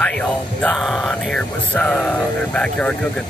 Hi y'all, Don here with Southern Backyard Cooking.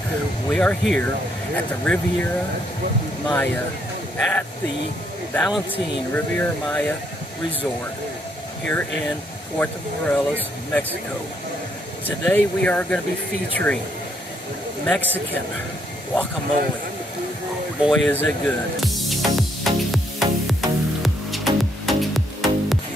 We are here at the Riviera Maya at the Valentine Riviera Maya Resort here in Puerto Morelos, Mexico. Today we are going to be featuring Mexican guacamole. Boy is it good.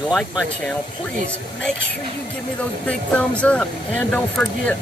You like my channel, please make sure you give me those big thumbs up. And don't forget,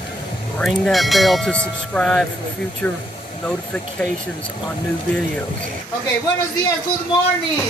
ring that bell to subscribe for future notifications on new videos. Okay, buenos días, good morning.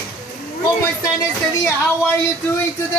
¿Cómo están este día? How are you doing today?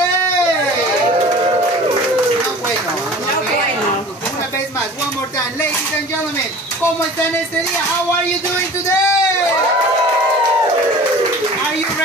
No ah, bueno. Ah, no ah, bueno. Una vez más, one more time. Ladies and gentlemen, ¿cómo están este día? How are you doing today?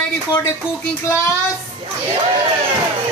Ready for the cooking class?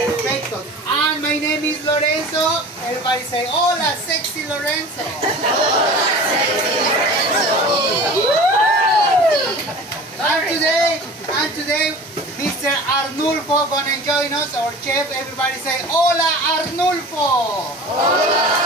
Perfecto. And my name is Lorenzo. Everybody say, hola, sexy Lorenzo. And today, and today, Mr. Arnulfo gonna join us, our chef. Everybody say, hola, Arnulfo. Hola.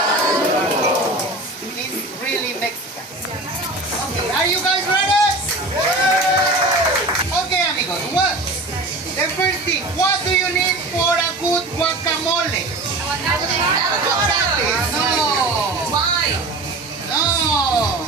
He's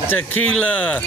No. Tequila.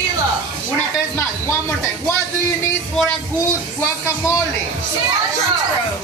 Una vez más, one more time. What do you need for a good guacamole?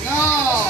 No.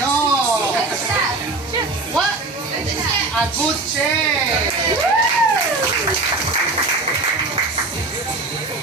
No. What? A good chef.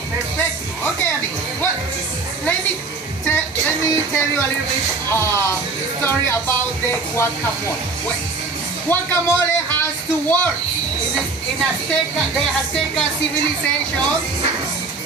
Perfect. Okay, amigos. What? Let me tell let me tell you a little bit uh, story about the guacamole. Wait. Guacamole has two words. In, Azteca, the Azteca civilization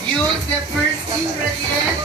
use the first ingredient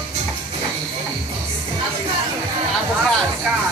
avocado.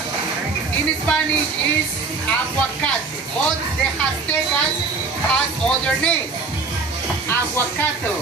In Spanish is aguacate, but the Aztecas has other name. Aguacato,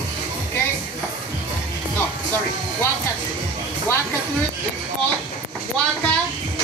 okay? No, sorry, guacate. Guacate is called? And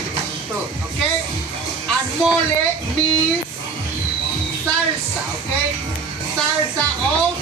mole means salsa, okay? Salsa of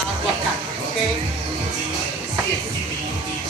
aguacate, okay?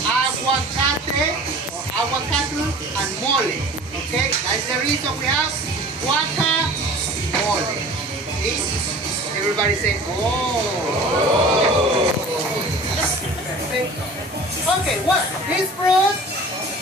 Aguacate, aguacate and mole, okay? That's the reason we have guacamole. See? Everybody say, oh. Okay, what? This fruit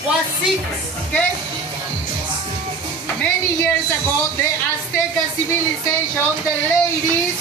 was secret, okay? Many years ago, the Azteca civilization, the ladies,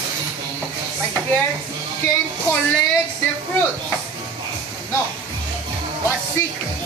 like here, can collect the fruit. No, was secret.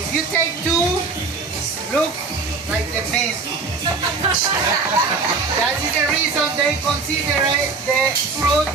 If you take two, look like the men. that is the reason they consider the fruit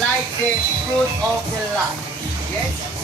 like the fruit of the land. Yes?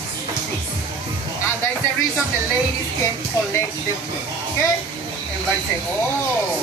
And that's the reason the ladies can collect the fruit. Okay? Everybody say, oh.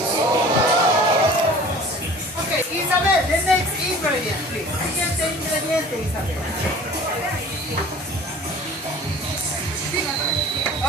Okay, Isabel, the next ingredient, please. Siguiente ingrediente, Isabel.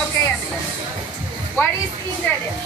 Okay, amigos. What is ingredient?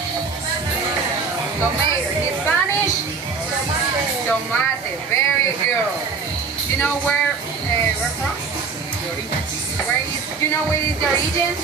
Tomato. In Spanish? Tomate. Very good. You know where uh, we're from? Where is, you know where is the origin?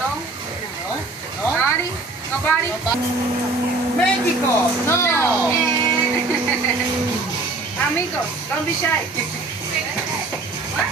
No? No? No? Nobody? Nobody? Mexico! No! Amigos, don't be shy.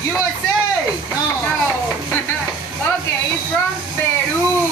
USA! No! No. okay, it's from Peru.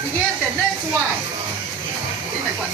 Siguiente, next one. Dime cuál.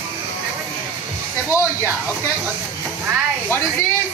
Cebolla, okay? Ay. What is this?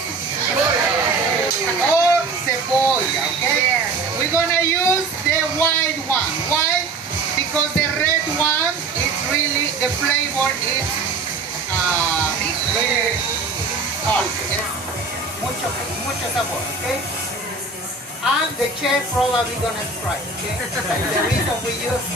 Or cebolla, okay? Yeah. We're gonna use the white one. Why? Because the red one, it's really, the flavor is uh, really hot. Yes? Mucho, mucho sabor, okay? And the chef probably gonna try, okay? That's the reason we use.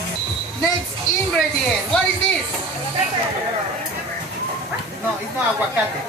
Next ingredient, what is this? No, it's not aguacate.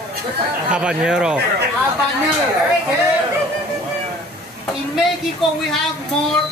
Habanero. Habanero, okay? In Mexico, we have more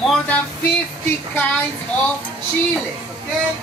more than 50 kinds of chile, okay?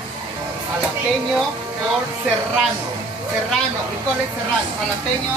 Jalapeño or serrano. Serrano, we call it serrano, jalapeño.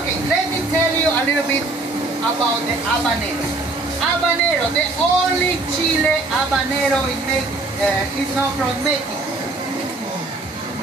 Okay, let me tell you a little bit about the habanero. Habanero, the only chile habanero in Me- uh, is not from Mexico.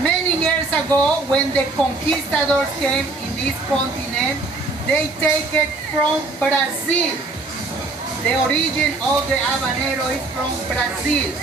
Many years ago, when the conquistadors came in this continent, they take it from Brazil. The origin of the habanero is from Brazil.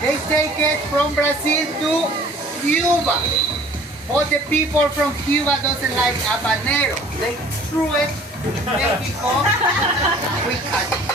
They take it from Brazil to Cuba. But the people from Cuba doesn't like habanero. They threw it to Mexico. we cut it.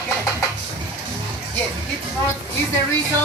Yes, it's not, it's the reason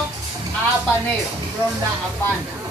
habanero from the Habana.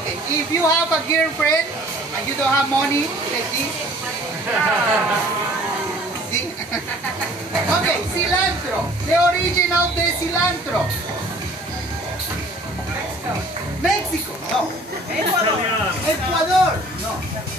Okay, if you have a girlfriend and you don't have money, take this. See? okay, cilantro. The origin of the cilantro. Mexico. No. Ecuador. Ecuador. No.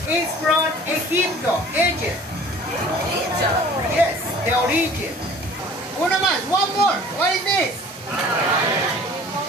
It's from Egipto. Egypt. Yes, the origin. Uno más. One more. What is this?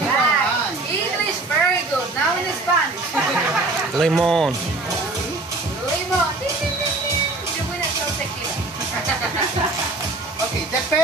Right. English, very good. Now in Spanish. Limon.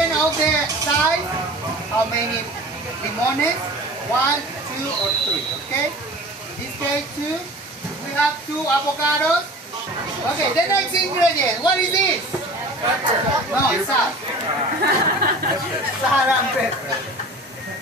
Depend of the size, how many limones, one, two, or three, okay? In this case, two. We have two avocados. Okay, the next ingredient, what is this? No, it's salt. salt and pepper.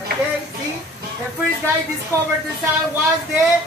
Okay, see? The first guy discovered the salt was the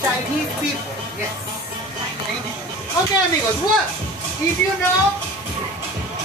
Chinese people. Yes. Okay, amigos, what? If you know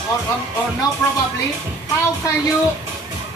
or, or, or no probably, how can you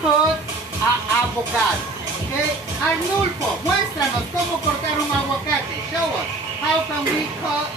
cut a avocado? Okay? Arnulfo, muéstranos cómo cortar un aguacate. Show us. How can we cut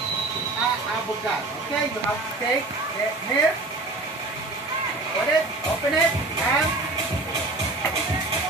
a avocado? Okay, you have to take the here, put it, open it, and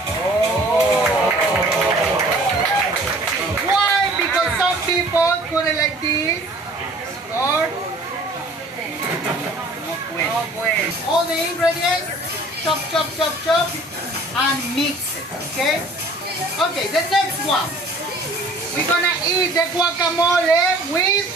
oh. why? Because some people it like this, or Oh, pues. all the ingredients, chop, chop, chop, chop, and mix it, okay? Okay, the next one. We're gonna eat the guacamole with,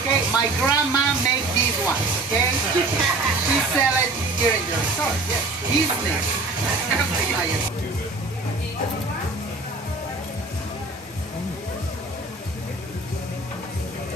okay, my grandma made this one, okay? She sell it here in the store, yes, business.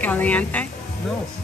Caliente. No.